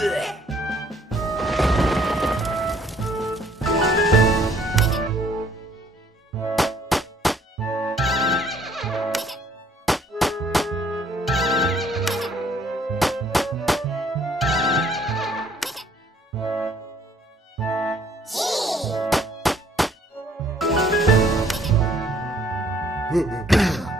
Blech.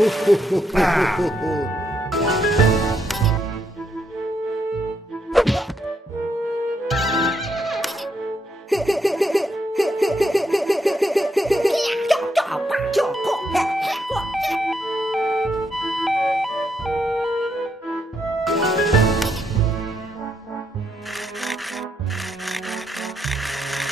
ho, ho, ho, ho, ho.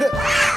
Ah!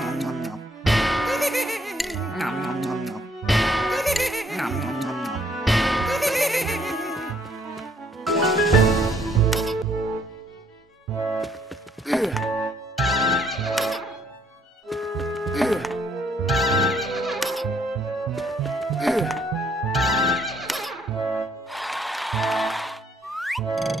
Yeah.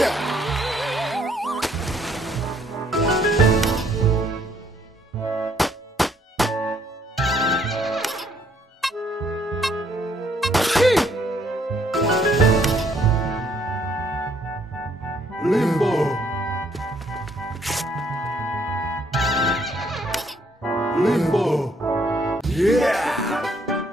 Yeah.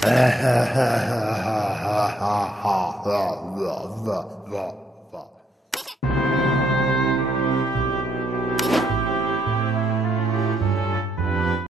哎嘿嘿嘿哈哈哈哈呃呃呃呃